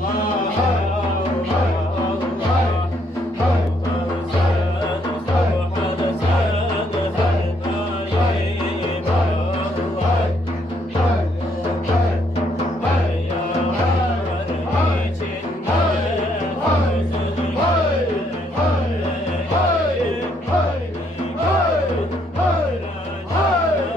love.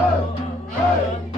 hey, hey.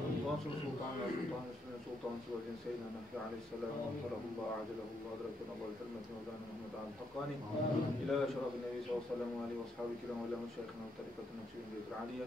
واصل سلطان سلطان سلطان سلطان سلطان سيدنا مهدي عليه السلام وصله الله عجله الله أدركنا الله الحرمة وزانا محمد على الحقاني إلى شرف النبي صلى الله عليه وسلم وآله وأصحابه كرام وإلى مشايخنا وطريقة النفسيين بيت العالية.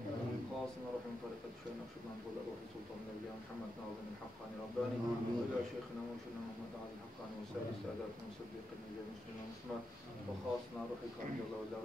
خاصنا رحمة طريقة الشيخ نقش بن عبد الله سلطان النبي محمد ناظم الحقاني رباني وإلى شيخنا ومنشدنا محمد علي الحقاني وسائر الساداتنا وصديقنا الجميع المسلمين والمسلمات وخاصنا روحي كرم الله وإلى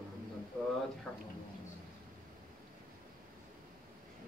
الفاتحة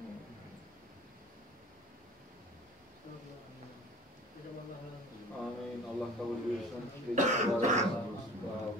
Thank you. Amin. Allah kabul buyursun.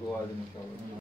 Dua edin inşallah.